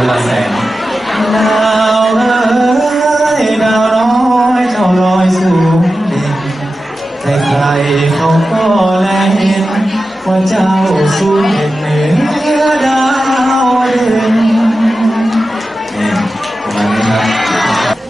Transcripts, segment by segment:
เรืองแสงดาวเอ้ยดาวน้อยเจ้าลอยสูงเด่นใครๆเขาก็แลเห็น ว่าเจ้าสูงเด่นเหนือดาวเด่นนี่ประมาณนี้ครับ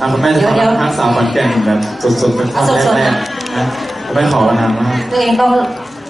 อะคุณแม่จะทำทักสาวขอนแก่นแบบสุดๆเป็นท่อนแรกๆนะคุณแม่ขอวนำมากตัวเองต้อง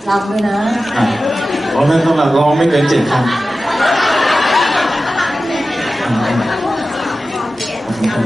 รำด้วยนะอะเพราะแม่ต้องแบบร้องไม่เกินเจ็ดคำ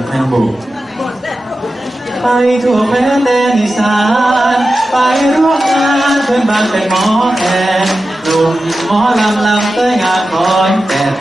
แม่บุไปทั่วแผ่นแดนอีสาน ไปร่วมงานเพื่อนบ้านเป็นหมอแคนหนุ่มหมอลำลำเต้ยงานคอยแก่น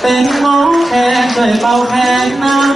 เป็นหมอแคนช่วยเป่าแคนน้ำ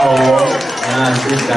โอ้น่าชื่นใจ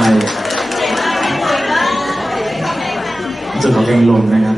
จุดของเพลงลมนะครับ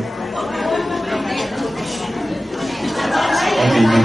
โอเคไหม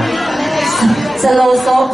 สโลว์ซบ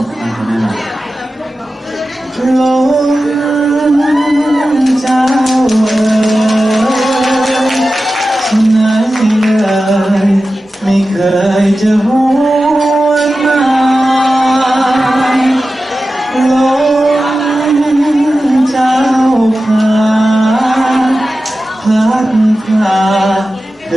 ลมเจ้าเอ๋ยที่ไหนเลยไม่เคยจะหว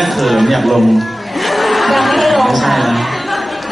เพราะคุณแม่เขินอยากลงยังไม่ได้ลงไม่ใช่ค่ะนะ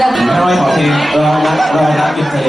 ยังไม่ร้อยขอเพลงรอยรักรอยรักริมทะเล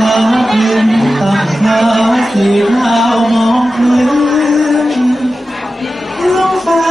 พาพื้นตักน้ำสีเทามองพื้นลงฟ้า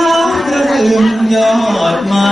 กระดึมยอดไม้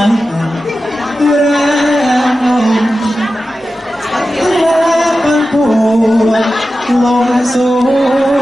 แรงลมแรงมันปวดลมส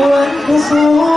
วนก็สูง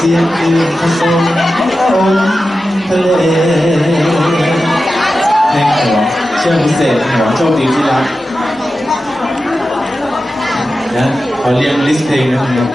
เสียงคลื่นผสมลมทะเลเพลงหัวเชื่อพิเศษหัวโชคดีที่รักนะขอเรียงลิสต์เพลงนิดนึง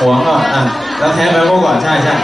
หัวก็อะแล้วแท้แปลว่าก่อนใช่ใช่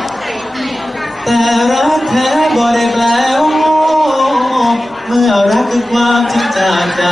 แต่รักแท้บ่ได้แปลว่าโง่เมื่อรักคือความจริงจากใจ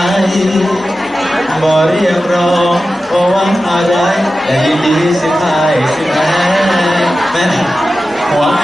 บ่เรียกร้อง Oh, one heart I, and it is in high, it's in high. Man, what?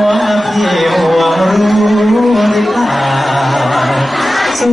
What here, what rule it out? So,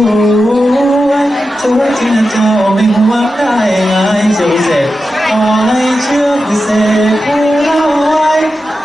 so what can I tell me what I am? So said, all I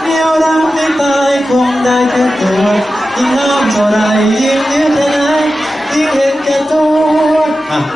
nếu đang biết tay không đại kết thúc, nhưng không cho đại yên.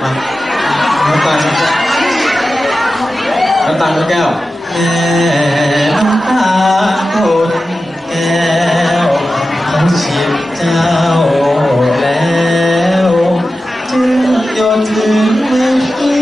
มาน้ำตาลน้ำตาลน้ำแก้วแม่น้ำตาลคนแก้วเขาฉีดเจ้าแล้วจึงโยนถึงเมื่อพี่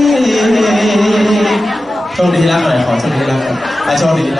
โชคดีที่รักหน่อยขอโชคดีที่รักก่อนอะโชคดีที่รัก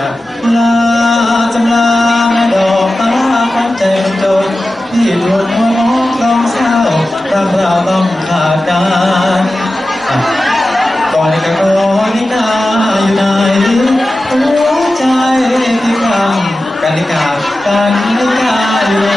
ต้องขาดกันอะก่อนนี้ก็รอนี่นาอยู่ไหนหัวใจที่กำกันนิกากันนิกาอยู่ไหน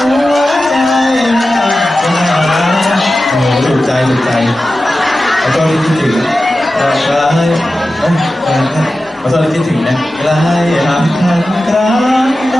หัวใจที่กำกักาโอ้โหถูกใจถูกใจขอโทษที่คิดถึงเอ่อกลายเอ้ยเอ่อขอโทษที่คิดถึงนะกลายหากทันครั้งใด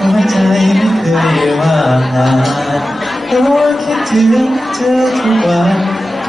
หัวใจไม่เคยว่างงาน เพราะคิดถึงเธอทุกวัน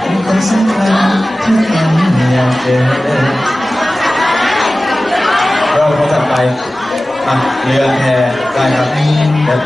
เป็นคนสำคัญที่ฉันอยากเจอเราคนถัดไปอะเรือแพได้ครับ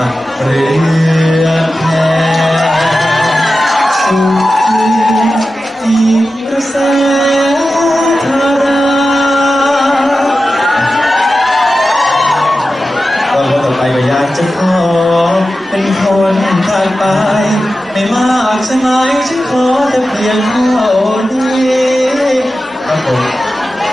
อะเรือแพ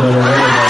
เร็วเร็วเร็วเร็วเร็ว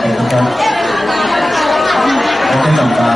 เร็วครับโอเคสับตา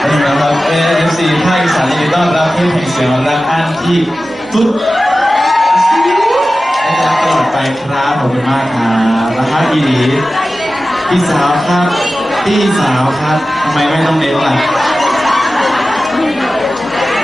อันนี้นะครับ AFC ภาคอีสานยินดีต้อนรับเพื่แห่งเสียงรักอันที่สุดให้รักตลอดไปครับขอบคุณมากครับราคาอีดีพี่สาวครับพี่สาวครับทำไมไม่ต้องเน้นล่ะ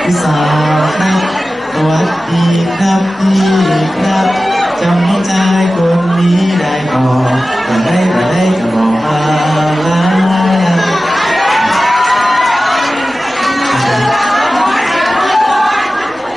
พี่สาวครับ สวัสดีครับพี่ครับจำหัวใจคนนี้ได้ออนแต่ได้แต่ได้ก็บอกมาลา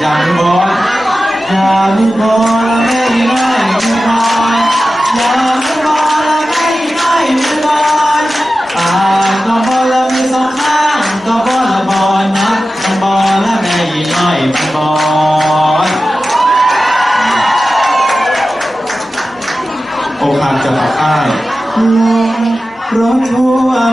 อย่างบอสอย่าไม่บอกละไม่ไม่ไม่บอก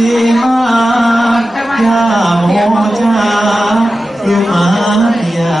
ีมาย่าโมจ้าลูกหมาอย่า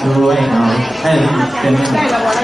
ช่วยหน่อยให้เป็น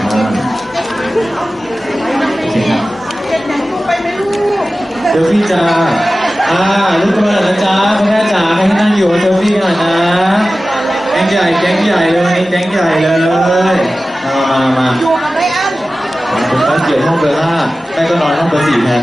อ่าเดี๋ยวพี่จ๋าอ่าลูกตัวหน่อยนะจ๊ะคุณแม่จ๋าให้นั่งอยู่เซลฟี่หน่อยนะแก๊งใหญ่แก๊งใหญ่เลยแก๊งใหญ่เลยมามามาอยู่กับไม่อั้นผมต้องเกี่ยวห้องเบอร์ห้าแม่ก็นอนห้องเบอร์สี่แทน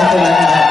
ไม่เป็นไรนะครับ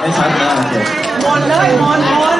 ไม่ชัดนะโอเคหมดเลยหมดหมด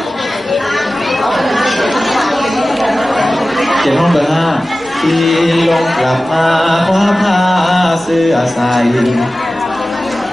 เกี่ยวห้องเบอร์ห้าที่ลงกลับมาคว้าผ้าเสื้อใส่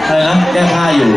อะไรนะแก้ผ้าอยู่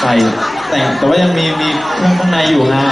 ใส่แต่งแต่ว่ายังมีมีเครื่องข้างในอยู่นะ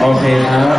โอเคครับ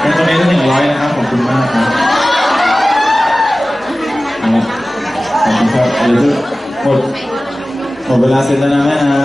เป็นตัวนี้ก็หนึ่งร้อยนะครับขอบคุณมากครับเอาละขอบคุณครับ เดี๋ยวหมดหมดเวลาเซ็นแล้วนะแม่นะ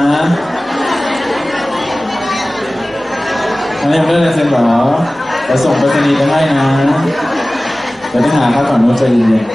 อันนี้ยังไม่ได้เซ็นเหรอเดี๋ยวส่งไปรษณีย์ไปให้นะเดี๋ยวไปหาเขาก่อนว่าจะยินเลย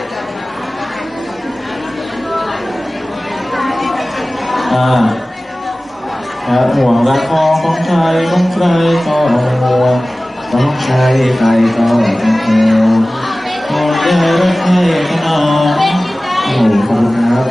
อ่าครับห่วงรักของของใครของใครก็ห่วงของใครใครก็ห่วงห่วงใยรักใครก็นอน โอ้โหขอบคุณครับ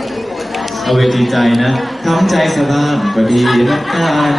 เอาเวทีใจนะทำใจสบายก็ดีละกัน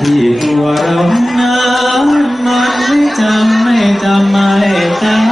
ที่ตัวเรานั้นมันไม่จำไม่จำไม่จำ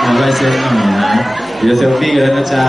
เอาไว้เซ็นหน่อยนะเดี๋ยวเซลฟี่กันแล้วนะจ๊ะ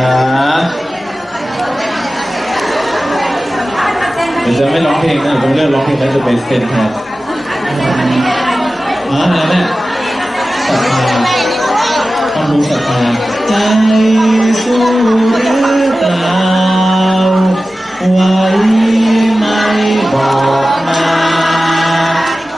เดี๋ยวจะไม่ร้องเพลงนะเดี๋ยวจะเลิกร้องเพลงแล้วจะไปเซ็นแทนอ๋ออะแม่ ต้องรู้ศรัทธาใจสู้หรือเปล่าไหวไหมบอกมา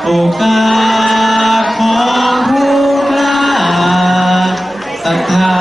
โอกาสของผู้กล้าศรัทธา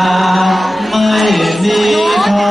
ไม่มีพอ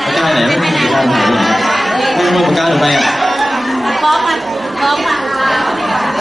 ปากกาไหนไม่มีปากกาไหนไม่มีปากกาหรือไปอะร้องมันร้องมัน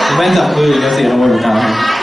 คุณแม่จับมือแล้วเสียงลงบนปากกาครับอ่า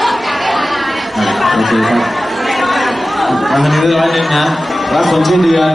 โอเคครับมาทางนี้ร้อยหนึ่งนะรักคนชื่อเดือน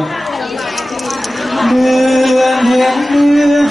เดือนเห็นเดือน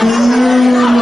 เดือน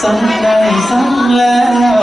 นี้สั่งได้สั่งแล้ว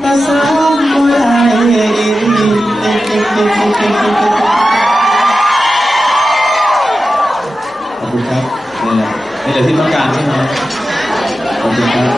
แต่สั่งบ่ได้อีกขอบคุณครับนี่แหละนี่แหละที่ต้องการใช่ไหมขอบคุณครับ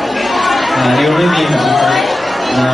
อ่านิ้วไม่มีขอบคุณครับนะ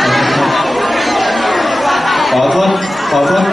ขอบคุณครับขอโทษขอโทษ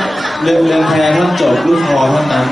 เรื่อนเรื่อนแพรท่อนจบลูกคอท่อนนั้น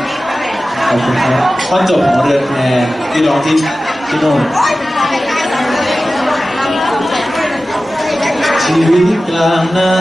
ขอบคุณครับท่อนจบของเรือนแพรที่ร้องที่ที่โน่น ชีวิตกลางน้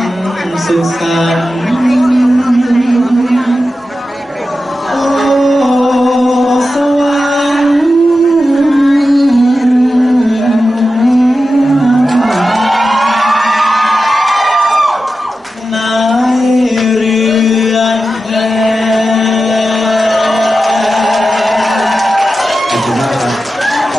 ำสุขสันต์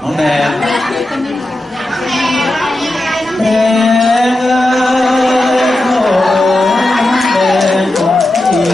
น้องแดงแดงเอ้ยโอ้แดงของพี่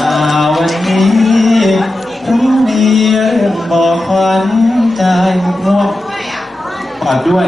มาวันนี้รุ่งนี้เริ่มบอกขวัญใจง่วงปอดด้วย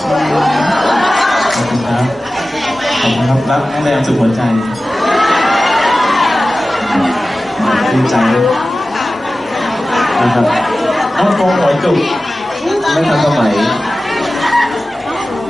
ขอบคุณครับขอบคุณครับรักน้องแดงสุดหัวใจดีใจเลย นะครับน้องฟองหอยจุกไม่ทันสมัย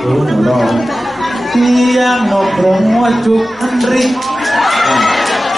รู้หนูรอเพียงนกรงหัวจุกอันริก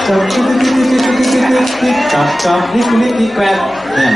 จับจิ๊กจิ๊กจิ๊กจิ๊กจิ๊กจิ๊กจิ๊กจับจับนี่คือนี่นี่แกรดเนี่ย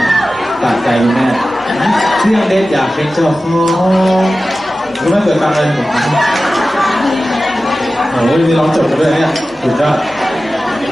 ตัดใจแม่เรื่องเด็ดอยากเป็นเจ้าของคุณแม่เกิดตามอะไรผมโอ้โหมีร้องจบกันด้วยเนี่ยสุดยอด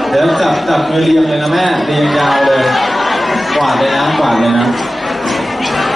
เดี๋ยวจับจับมือเรียงเลยนะแม่เรียงยาวเลย กวาดเลยนะกวาดเลยนะ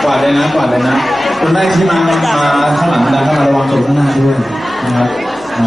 กวาดเลยนะกวาดเลยนะคุณแม่ที่มามาข้างหลังนะข้างหลังระวังตกข้างหน้าด้วยนะครับ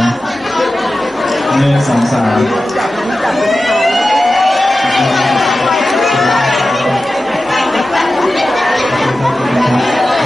นะหนึ่งสองสาม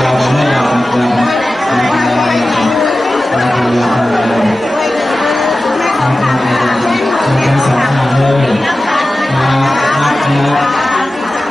ยาวไม่ยาวยาวยาวยาวยาวทั้งสองทางเลยครับครับครับครับเดินทางปลอดภัยนะครับ